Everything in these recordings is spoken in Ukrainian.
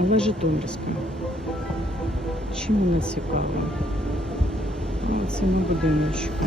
Нова Житомирська. Чим вона цікава? Це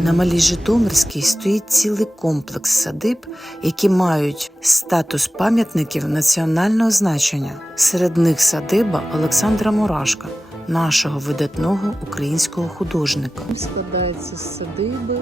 на Малій Житомирській стоїть цілий комплекс садиб, які мають статус пам'ятників національного значення. Серед них садиба Олександра Мурашка, нашого видатного українського художника. Складається з садиби,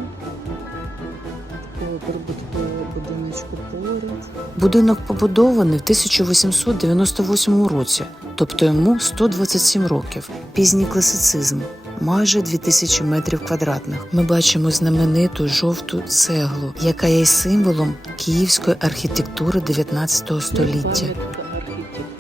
будиночку поряд. Будинок побудований в 1898 році, тобто йому 127 років. Пізній класицизм. Майже 2000 метрів квадратних. Ми бачимо знамениту жовту цеглу, яка є символом київської архітектури 19 століття.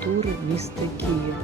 Архітектури міста Києва.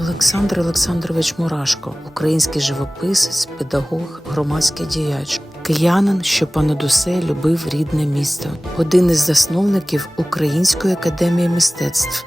Олександр Олександрович Мурашко, український живописець, педагог, громадський діяч. Киянин, що понад усе любив рідне місто, один із засновників Української академії мистецтв.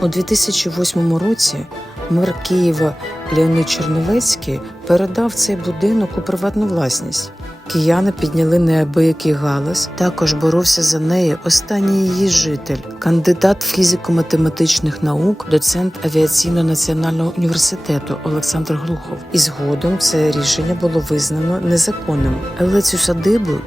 У 2008 році мер Києва Леонид Черновецький передав цей будинок у приватну власність. Кияни підняли неабиякий галас. Також боровся за неї останній її житель, кандидат фізико-математичних наук, доцент авіаційного національного університету Олександр Глухов. І згодом це рішення було визнано незаконним. Але цю садибу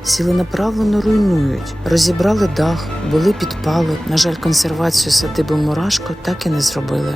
ціленаправлено руйнують. Розібрали дах, були підпали. На жаль, консервацію садиби Мурашко так і не зробили.